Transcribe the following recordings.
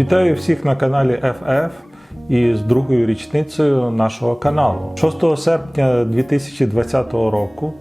Вітаю всіх на каналі FF і з другою річницею нашого каналу. 6 серпня 2020 року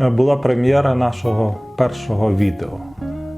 е, була прем'єра нашого першого відео.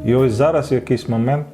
І ось зараз в якийсь момент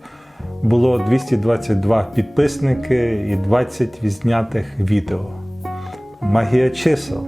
було 222 підписники і 20 відзнятих відео. Магія чисел.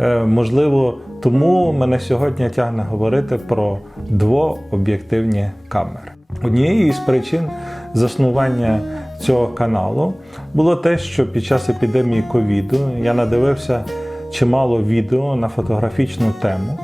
Е, Можливо, тому мене сьогодні тягне говорити про двооб'єктивні камери. Однією із причин заснування цього каналу було те, що під час епідемії ковіду я надивився чимало відео на фотографічну тему,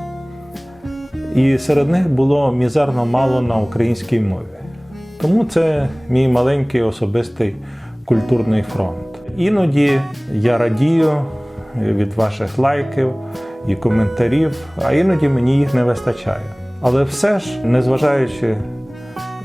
і серед них було мізерно мало на українській мові. Тому це мій маленький особистий культурний фронт. Іноді я радію від ваших лайків і коментарів, а іноді мені їх не вистачає. Але все ж, незважаючи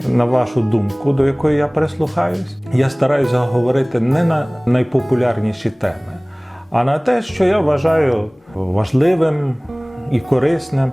на вашу думку, до якої я прислухаюсь, я стараюся говорити не на найпопулярніші теми, а на те, що я вважаю важливим і корисним,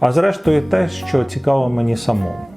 а зрештою те, що цікаво мені самому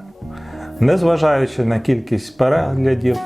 незважаючи на кількість переглядів,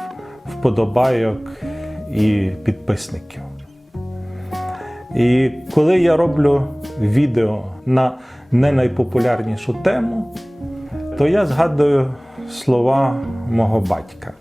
вподобайок і підписників. І коли я роблю відео на не найпопулярнішу тему, то я згадую слова мого батька.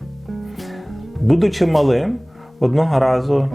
Будучи малим, одного разу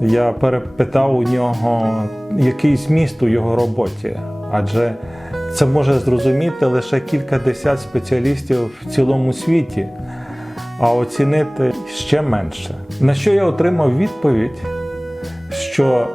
я перепитав у нього, який зміст у його роботі, адже це може зрозуміти лише кілька десят спеціалістів в цілому світі, а оцінити ще менше. На що я отримав відповідь, що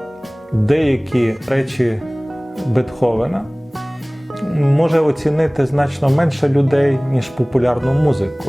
деякі речі Бетховена може оцінити значно менше людей, ніж популярну музику.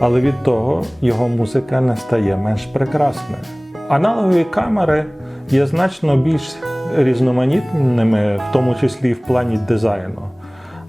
Але від того його музика не стає менш прекрасною. Аналогові камери є значно більш різноманітними, в тому числі і в плані дизайну,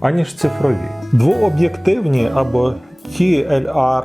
аніж цифрові. Двооб'єктивні або TLR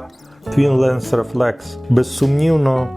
Twin Lens Reflex безсумнівно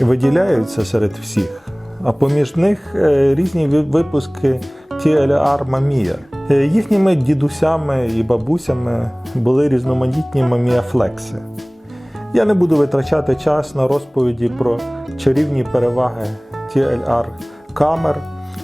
виділяються серед всіх, а поміж них е, різні випуски TLR Mamiya. Е, Їхніми дідусями і бабусями були різноманітні Mamiya флекси. Я не буду витрачати час на розповіді про чарівні переваги TLR камер.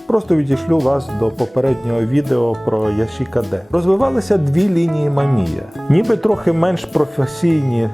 Просто відійшлю вас до попереднього відео про Yashica D. Розвивалися дві лінії Mamiya, ніби трохи менш професійні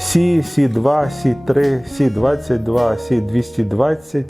C, C2, C3, C22, C220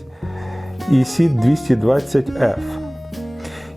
і C220F.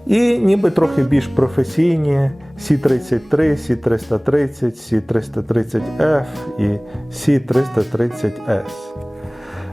І ніби трохи більш професійні C33, C330, C330F і C330S.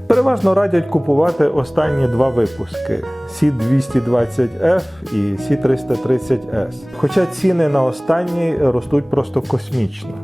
Переважно радять купувати останні два випуски C220F і C330S. Хоча ціни на останній ростуть просто космічно.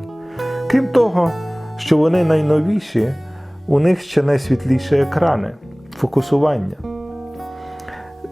Крім того, що вони найновіші, у них ще найсвітліші екрани, фокусування.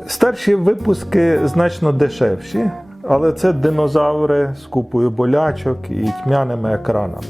Старші випуски значно дешевші, але це динозаври з купою болячок і тьмяними екранами.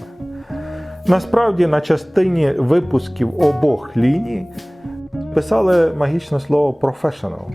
Насправді на частині випусків обох ліній писали магічне слово professional.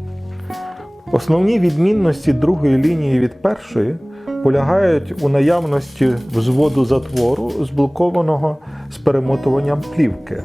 Основні відмінності другої лінії від першої полягають у наявності взводу затвору, зблокованого з перемотуванням плівки,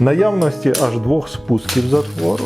наявності аж двох спусків затвору.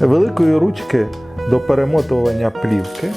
Великої ручки до перемотування плівки,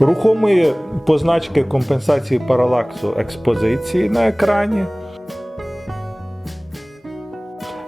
рухомої позначки компенсації паралаксу експозиції на екрані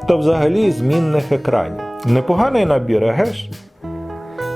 та взагалі змінних екранів. Непоганий набір, еге ж?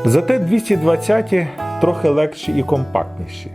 Зате 220 трохи легші і компактніші.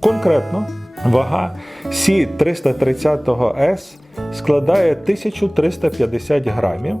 Конкретно, вага C330S складає 1350 грамів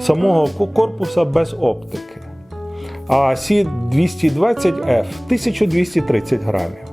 самого корпуса без оптики, а C220F 1230 грамів.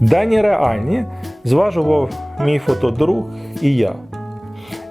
Дані реальні зважував мій фотодруг і я.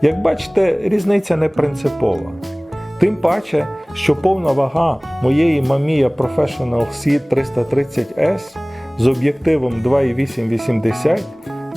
Як бачите, різниця не принципова. Тим паче, що повна вага моєї Mamiya Professional C330S з об'єктивом 2,880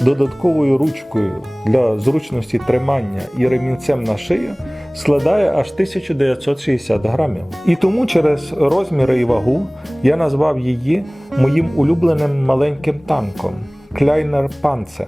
додатковою ручкою для зручності тримання і ремінцем на шию складає аж 1960 грамів. І тому через розміри і вагу я назвав її моїм улюбленим маленьким танком Kleiner Panzer.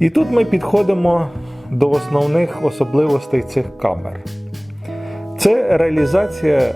І тут ми підходимо до основних особливостей цих камер. Це реалізація е,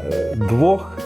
двох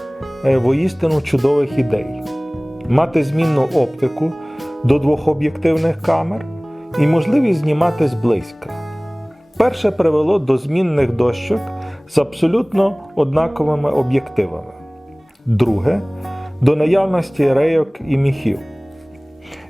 е, воістину чудових ідей: мати змінну оптику до двох об'єктивних камер і можливість знімати зблизька. Перше привело до змінних дощок з абсолютно однаковими об'єктивами. Друге до наявності рейок і міхів.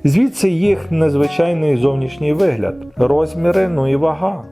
Звідси їх незвичайний зовнішній вигляд, розміри, ну і вага.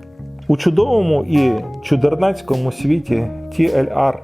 У чудовому і чудернацькому світі TLR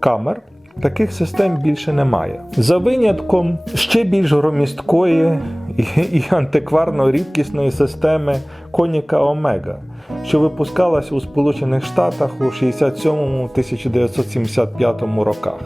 камер таких систем більше немає. За винятком ще більш громісткої і, антикварно рідкісної системи Коніка Омега, що випускалась у Сполучених Штатах у 67-1975 роках.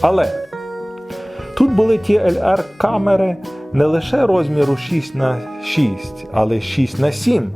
Але Тут були ті LR камери не лише розміру 6 на 6, але 6 на 7.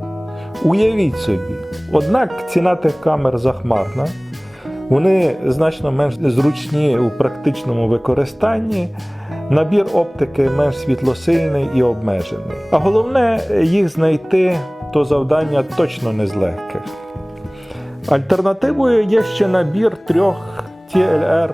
Уявіть собі. Однак ціна тих камер захмарна, вони значно менш зручні у практичному використанні, набір оптики менш світлосильний і обмежений. А головне, їх знайти то завдання точно не з легких. Альтернативою є ще набір трьох TLR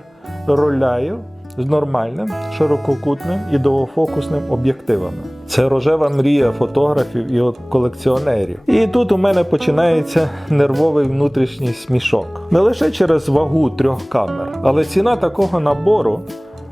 роляїв з нормальним, ширококутним і довгофокусним об'єктивами. Це рожева мрія фотографів і колекціонерів. І тут у мене починається нервовий внутрішній смішок. Не лише через вагу трьох камер, але ціна такого набору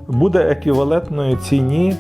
буде еквівалентною ціні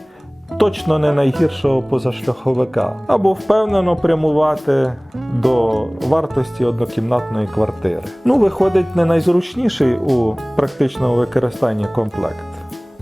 точно не найгіршого позашляховика, або впевнено прямувати до вартості однокімнатної квартири. Ну, виходить, не найзручніший у практичному використанні комплект.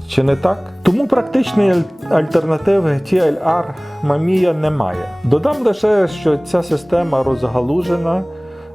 Чи не так? Тому практичної альтернативи TLR Mamiya немає. Додам лише, що ця система розгалужена,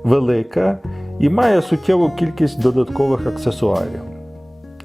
велика і має суттєву кількість додаткових аксесуарів.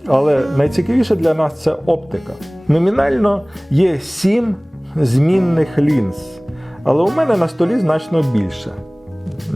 Але найцікавіше для нас це оптика. Номінально є 7 змінних лінз, але у мене на столі значно більше.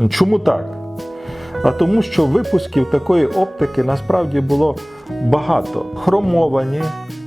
Чому так? А тому, що випусків такої оптики насправді було багато: хромовані,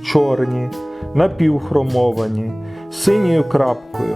чорні, напівхромовані, синьою крапкою.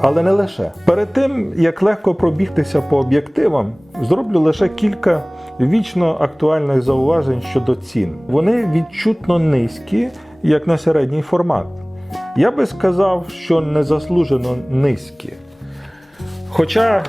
Але не лише. Перед тим, як легко пробігтися по об'єктивам, зроблю лише кілька вічно актуальних зауважень щодо цін. Вони відчутно низькі, як на середній формат. Я би сказав, що незаслужено низькі. Хоча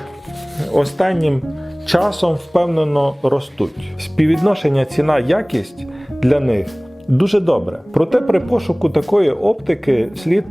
останнім часом впевнено ростуть. Співвідношення ціна-якість для них дуже добре. Проте при пошуку такої оптики слід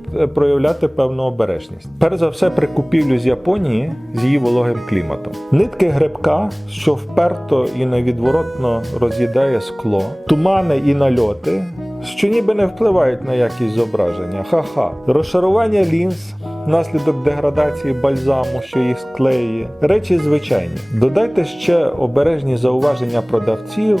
проявляти певну обережність. Перш за все, при купівлю з Японії з її вологим кліматом. Нитки грибка, що вперто і невідворотно роз'їдає скло, тумани і нальоти. Що ніби не впливають на якість зображення. Ха-ха. Розшарування лінз, наслідок деградації бальзаму, що їх склеює. Речі звичайні. Додайте ще обережні зауваження продавців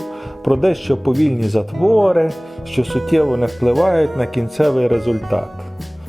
про дещо повільні затвори, що суттєво не впливають на кінцевий результат.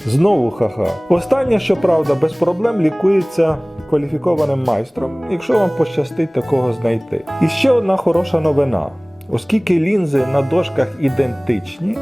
Знову ха-ха. Останнє, щоправда, без проблем лікується кваліфікованим майстром, якщо вам пощастить такого знайти. І ще одна хороша новина. Оскільки лінзи на дошках ідентичні,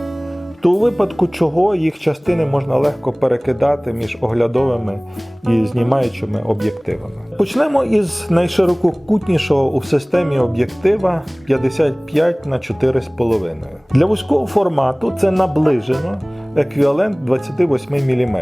то у випадку чого їх частини можна легко перекидати між оглядовими і знімаючими об'єктивами. Почнемо із найширококутнішого у системі об'єктива 55 на 4,5. Для вузького формату це наближено еквівалент 28 мм.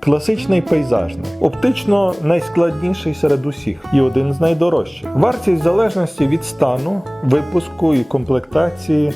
Класичний пейзажник, оптично найскладніший серед усіх і один з найдорожчих. Вартість в залежності від стану, випуску і комплектації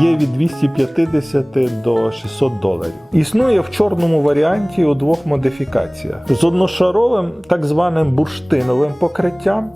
є від 250 до 600 доларів. Існує в чорному варіанті у двох модифікаціях: з одношаровим так званим бурштиновим покриттям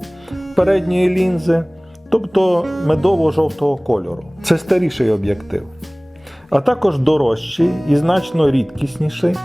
передньої лінзи, тобто медово-жовтого кольору. Це старіший об'єктив а також дорожчий і значно рідкісніший,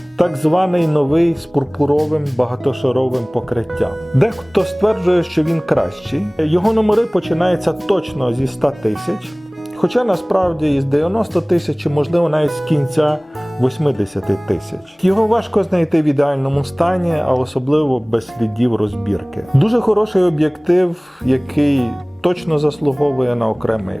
так званий новий з пурпуровим багатошаровим покриттям. Дехто стверджує, що він кращий. Його номери починаються точно зі 100 тисяч, хоча насправді із 90 тисяч, можливо, навіть з кінця 80 тисяч. Його важко знайти в ідеальному стані, а особливо без слідів розбірки. Дуже хороший об'єктив, який точно заслуговує на окремий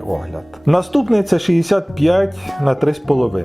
огляд. Наступний це 65 на 3,5.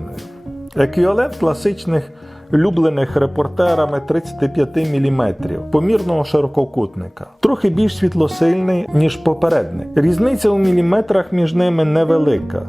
Еквівалент класичних люблених репортерами 35 мм помірного ширококутника. Трохи більш світлосильний, ніж попередник. Різниця у міліметрах між ними невелика.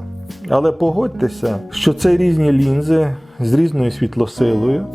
Але погодьтеся, що це різні лінзи з різною світлосилою,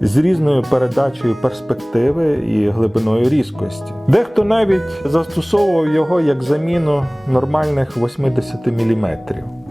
з різною передачею перспективи і глибиною різкості. Дехто навіть застосовував його як заміну нормальних 80 мм.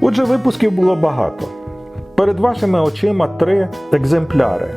Отже, випусків було багато. Перед вашими очима три екземпляри: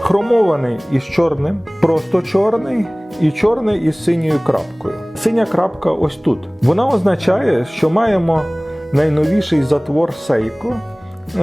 хромований із чорним, просто чорний і чорний із синьою крапкою. Синя крапка ось тут. Вона означає, що маємо найновіший затвор Seiko,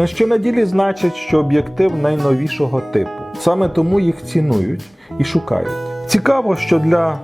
що на ділі значить, що об'єктив найновішого типу. Саме тому їх цінують і шукають. Цікаво, що для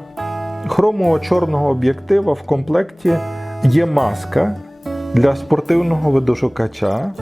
хромового чорного об'єктива в комплекті є маска для спортивного видошукача.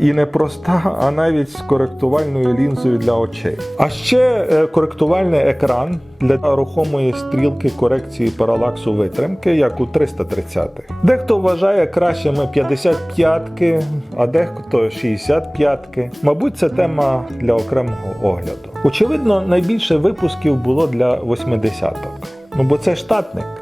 І не проста, а навіть з коректувальною лінзою для очей. А ще е, коректувальний екран для рухомої стрілки корекції паралаксу витримки, як у 330-х. Дехто вважає кращими 55-ки, а дехто 65-ки. Мабуть, це тема для окремого огляду. Очевидно, найбільше випусків було для 80-ок. Ну бо це штатник,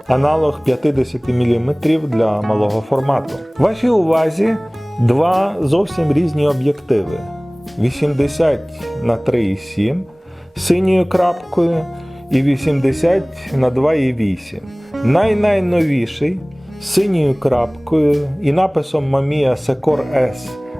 аналог 50 мм для малого формату. Вашій увазі два зовсім різні об'єктиви: 80 на 3,7 з синьою крапкою і 80 на 2,8. Найнайновіший синьою крапкою і написом Mamiya Secor S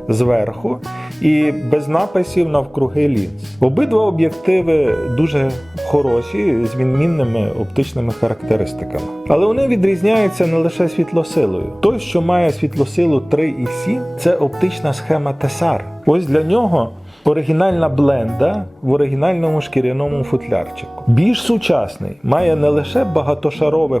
зверху і без написів навкруги лінз. Обидва об'єктиви дуже хороші з відмінними оптичними характеристиками. Але вони відрізняються не лише світлосилою. Той, що має світлосилу 3,7, це оптична схема Тесар. Ось для нього. Оригінальна бленда в оригінальному шкіряному футлярчику. Більш сучасний має не лише багатошарове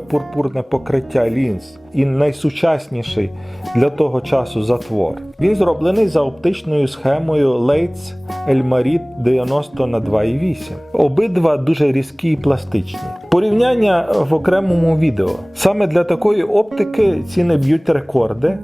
пурпурне покриття лінз і найсучасніший для того часу затвор. Він зроблений за оптичною схемою Leitz Elmarit 90 на 2,8. Обидва дуже різкі і пластичні. Порівняння в окремому відео. Саме для такої оптики ціни б'ють рекорди.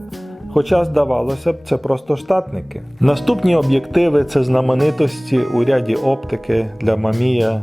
Хоча, здавалося б, це просто штатники. Наступні об'єктиви це знаменитості у ряді оптики для Mamiya.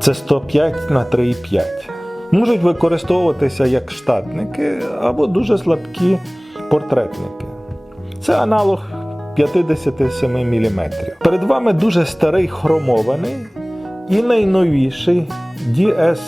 Це 105 на 3,5. Можуть використовуватися як штатники або дуже слабкі портретники. Це аналог 57 мм. Перед вами дуже старий хромований і найновіший DS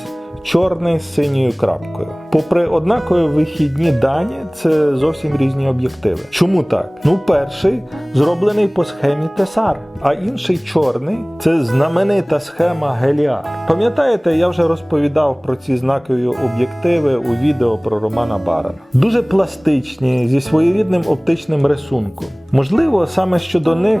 чорний з синьою крапкою. Попри однакові вихідні дані, це зовсім різні об'єктиви. Чому так? Ну, перший зроблений по схемі Тесар, а інший чорний це знаменита схема Геліар. Пам'ятаєте, я вже розповідав про ці знакові об'єктиви у відео про Романа Барана. Дуже пластичні, зі своєрідним оптичним рисунком. Можливо, саме щодо них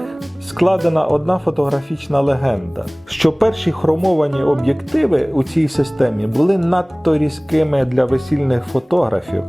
складена одна фотографічна легенда, що перші хромовані об'єктиви у цій системі були надто різкими для весільних фотографів,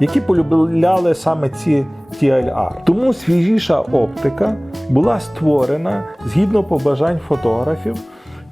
які полюбляли саме ці TLR. Тому свіжіша оптика була створена згідно побажань фотографів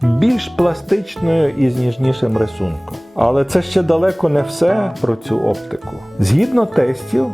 більш пластичною і з ніжнішим рисунком. Але це ще далеко не все про цю оптику. Згідно тестів,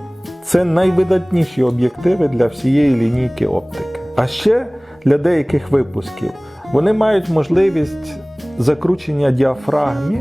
це найвидатніші об'єктиви для всієї лінійки оптики. А ще для деяких випусків вони мають можливість закручення діафрагмі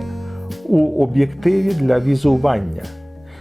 у об'єктиві для візування,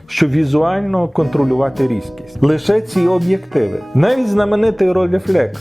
щоб візуально контролювати різкість. Лише ці об'єктиви. Навіть знаменитий Rolleiflex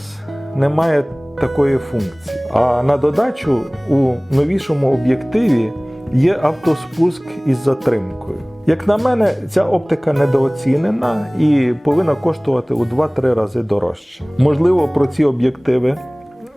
не має такої функції. А на додачу у новішому об'єктиві є автоспуск із затримкою. Як на мене, ця оптика недооцінена і повинна коштувати у 2-3 рази дорожче. Можливо, про ці об'єктиви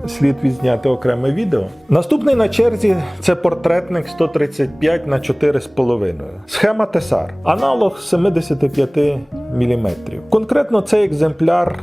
слід відзняти окреме відео. Наступний на черзі це портретник 135 на 4,5. Схема Тесар. Аналог 75 мм. Конкретно цей екземпляр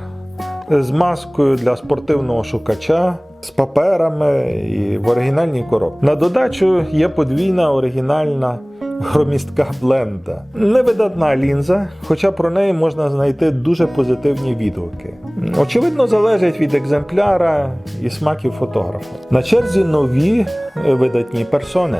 з маскою для спортивного шукача з паперами і в оригінальній коробці. На додачу є подвійна оригінальна громістка бленда. Невидатна лінза, хоча про неї можна знайти дуже позитивні відгуки. Очевидно, залежить від екземпляра і смаків фотографа. На черзі нові е, видатні персони.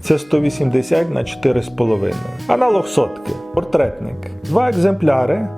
Це 180 на 4,5. Аналог сотки. Портретник. Два екземпляри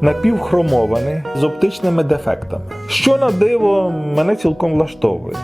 напівхромований з оптичними дефектами. Що на диво мене цілком влаштовує.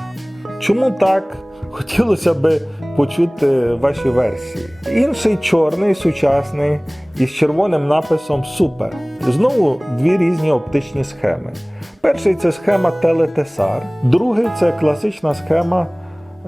Чому так? Хотілося би почути ваші версії. Інший чорний, сучасний із червоним написом Супер. Знову дві різні оптичні схеми. Перший це схема телетесар, другий це класична схема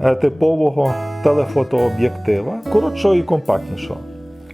е, типового телефотооб'єктива, коротшого і компактнішого.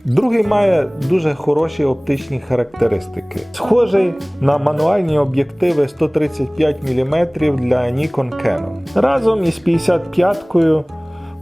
Другий має дуже хороші оптичні характеристики. Схожий на мануальні об'єктиви 135 мм для Nikon Canon. Разом із 55-кою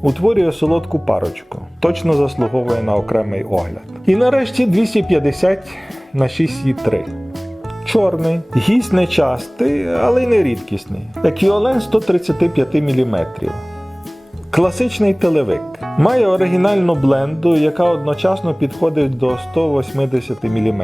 утворює солодку парочку. Точно заслуговує на окремий огляд. І нарешті 250 на 6,3. Чорний, гість нечастий, але й не рідкісний. Еквіолент 135 мм. Класичний телевик. Має оригінальну бленду, яка одночасно підходить до 180 мм.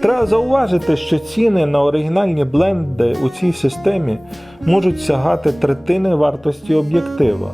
Треба зауважити, що ціни на оригінальні бленди у цій системі можуть сягати третини вартості об'єктива,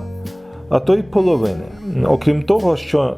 а то й половини. Окрім того, що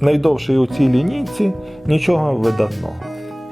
найдовший у цій лінійці нічого видатного.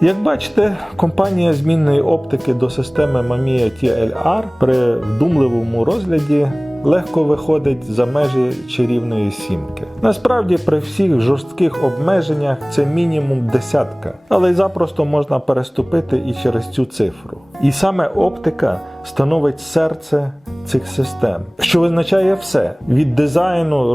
Як бачите, компанія змінної оптики до системи Mamiya TLR при вдумливому розгляді легко виходить за межі чарівної сімки. Насправді, при всіх жорстких обмеженнях це мінімум десятка, але й запросто можна переступити і через цю цифру. І саме оптика становить серце цих систем, що визначає все від дизайну,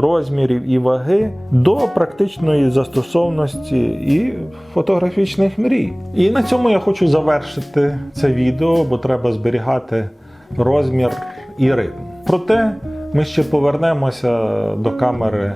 розмірів і ваги до практичної застосовності і фотографічних мрій. І на цьому я хочу завершити це відео, бо треба зберігати розмір і ритм. Проте ми ще повернемося до камери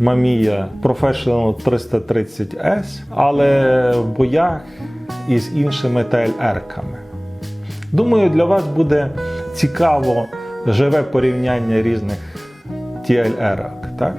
Mamiya Professional 330S, але в боях із іншими TLR-ками. Думаю, для вас буде цікаво живе порівняння різних TLR-ок, так?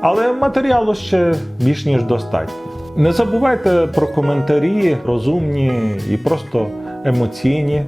Але матеріалу ще більш ніж достатньо. Не забувайте про коментарі, розумні і просто емоційні.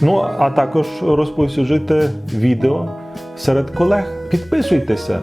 Ну, а також розповсюджуйте відео серед колег. Підписуйтеся.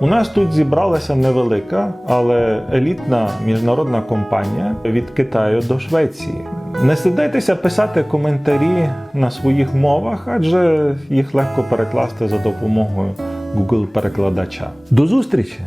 У нас тут зібралася невелика, але елітна міжнародна компанія від Китаю до Швеції. Не стидайтеся писати коментарі на своїх мовах, адже їх легко перекласти за допомогою Google перекладача. До зустрічі!